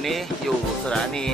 อนนี้อยู่สถานี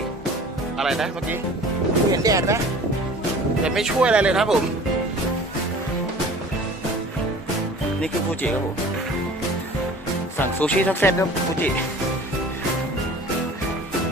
อะไรนะเมื่อกี้เห็นแดดนะแต่ไม่ช่วยอะไรเลยครับผม นี่คือฟูจิครับผม สั่งซูชิทักเซตครับฟูจิ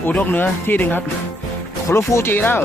อูด้งเนื้อที่หนึ่งครับโคโรฟูจิแล้ว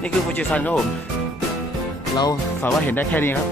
นี่คือฟูจิซันครับผม เราสามารถเห็นได้แค่นี้ครับ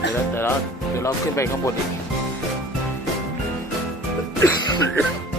เดี๋ยวเราเดี๋ยวเราเดี๋ยวเราขึ้นไปข้างบนอีก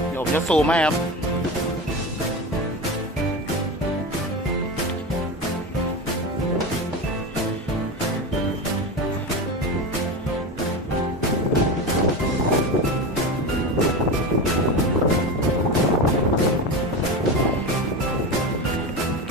เดี๋ยวผมจะซูมให้ครับ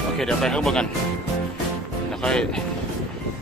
โอเค เดี๋ยวไปข้างบนกัน แล้วค่อย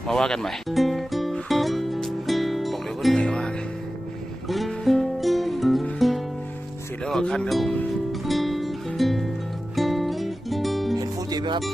มาว่ากันใหม่ เสร็จแล้วก็ขั้นครับผมเห็นฟูจิไหมครับ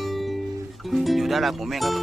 อยู่ด้านหลังผมเองครับต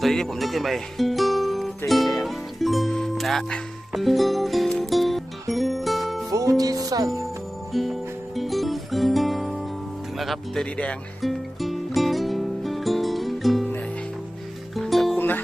ตอนนี้ที่ผมจะขึ้นไปจะเห็แล้วนะฟูจิซันถึงแล้วครับเจดีแดงคุ้มนะ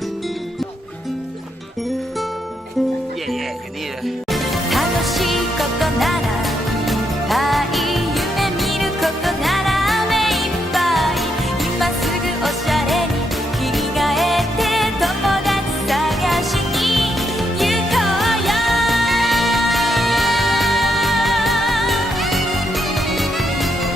เย่ๆแค่นี้เลย となる